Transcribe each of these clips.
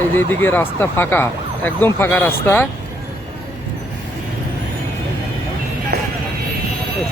এই যে এদিকে রাস্তা ফাঁকা, একদম ফাঁকা রাস্তা।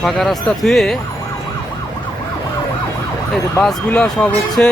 ফাঁকা রাস্তা থুয়ে এই যে বাসগুলা সব হচ্ছে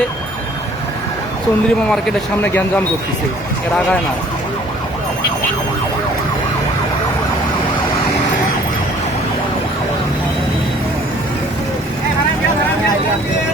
চন্দ্রিমা মার্কেটের সামনে গ্যাঞ্জাম করতেছে, এর আগায় না। আর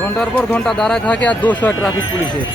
ঘণ্টার পর ঘণ্টা দাঁড়ায় থাকে আর দোষ হয় ট্রাফিক পুলিশের।